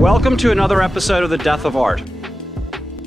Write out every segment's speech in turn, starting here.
Welcome to another episode of The Death of Art.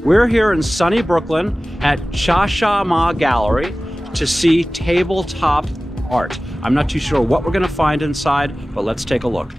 We're here in sunny Brooklyn at ChaShaMa Gallery to see tabletop art. I'm not too sure what we're going to find inside, but let's take a look.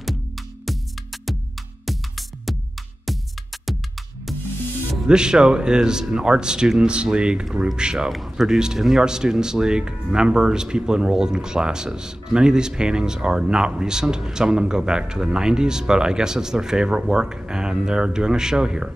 This show is an Art Students League group show, produced in the Art Students League, members, people enrolled in classes. Many of these paintings are not recent. Some of them go back to the 90s, but I guess it's their favorite work, and they're doing a show here.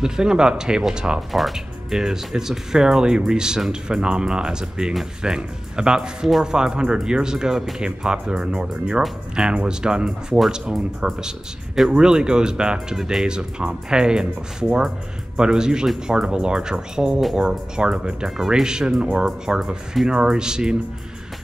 The thing about tabletop art is it's a fairly recent phenomena as it being a thing. About four or five hundred years ago, it became popular in Northern Europe and was done for its own purposes. It really goes back to the days of Pompeii and before, but it was usually part of a larger whole or part of a decoration or part of a funerary scene.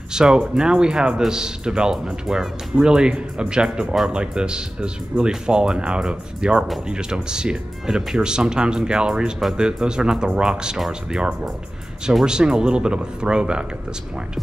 So now we have this development where really objective art like this has really fallen out of the art world. You just don't see it. It appears sometimes in galleries, but those are not the rock stars of the art world. So we're seeing a little bit of a throwback at this point.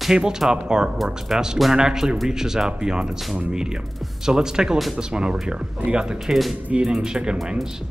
Tabletop art works best when it actually reaches out beyond its own medium. So let's take a look at this one over here. You got the kid eating chicken wings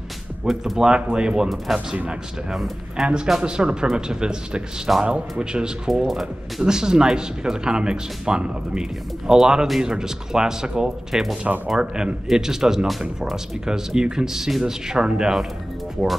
with the black label and the Pepsi next to him. And it's got this sort of primitivistic style, which is cool. Uh, this is nice because it kind of makes fun of the medium. A lot of these are just classical tabletop art, and it just does nothing for us because you can see this churned out for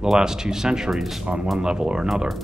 the last two centuries on one level or another.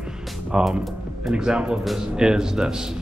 Um, an example of this is this.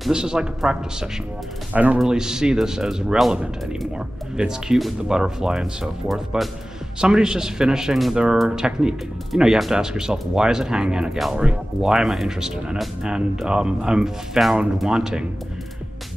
This is like a practice session. I don't really see this as relevant anymore. It's cute with the butterfly and so forth, but somebody's just finishing their technique. You know, you have to ask yourself, why is it hanging in a gallery? Why am I interested in it? And um, I'm found wanting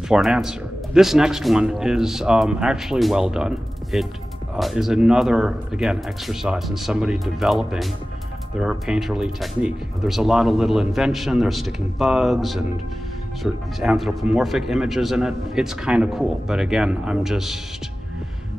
for an answer. This next one is um, actually well done. It uh, is another, again, exercise in somebody developing their painterly technique. There's a lot of little invention, there's sticking bugs and sort of these anthropomorphic images in it. It's kind of cool, but again, I'm just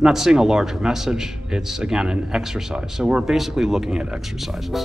not seeing a larger message. It's again an exercise. So we're basically looking at exercises.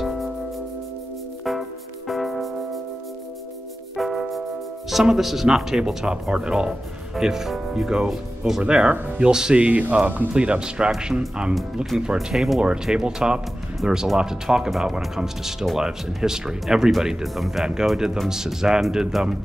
Some of this is not tabletop art at all. If you go over there, you'll see a complete abstraction. I'm looking for a table or a tabletop. There's a lot to talk about when it comes to still lifes in history. Everybody did them. Van Gogh did them, Cezanne did them.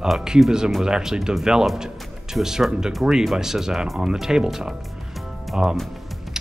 Uh, Cubism was actually developed to a certain degree by Cezanne on the tabletop. Um,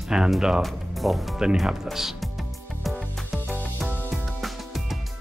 and uh, well, then you have this.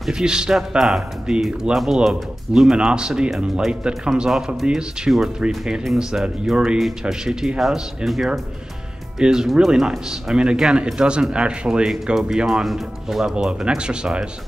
If you step back, the level of luminosity and light that comes off of these two or three paintings that Yuri Tashiti has in here is really nice. I mean, again, it doesn't actually go beyond the level of an exercise,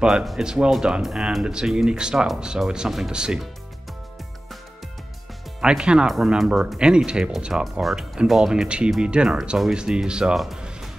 but it's well done and it's a unique style, so it's something to see. I cannot remember any tabletop art involving a TV dinner. It's always these, uh,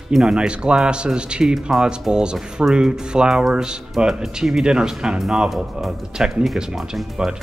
you know, nice glasses, teapots, bowls of fruit, flowers, but a TV dinner is kind of novel. Uh, the technique is wanting, but.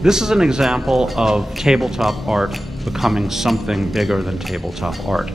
This is an example of tabletop art becoming something bigger than tabletop art.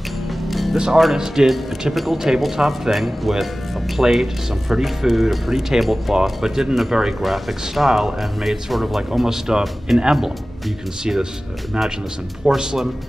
This artist did a typical tabletop thing with plate, some pretty food, a pretty tablecloth, but did in a very graphic style and made sort of like almost uh, an emblem. You can see this, uh, imagine this in porcelain.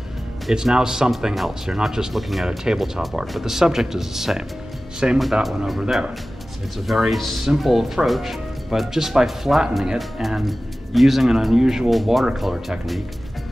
It's now something else. You're not just looking at a tabletop art, but the subject is the same. Same with that one over there. It's a very simple approach, but just by flattening it and using an unusual watercolor technique,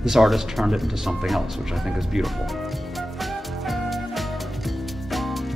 this artist turned it into something else, which I think is beautiful.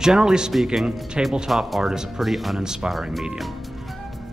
Generally speaking, tabletop art is a pretty uninspiring medium.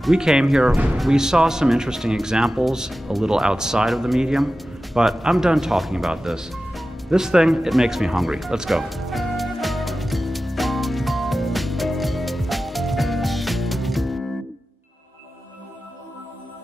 We came here, we saw some interesting examples a little outside of the medium, but I'm done talking about this. This thing, it makes me hungry. Let's go.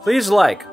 Please like,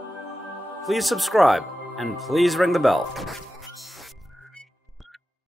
please subscribe, and please ring the bell.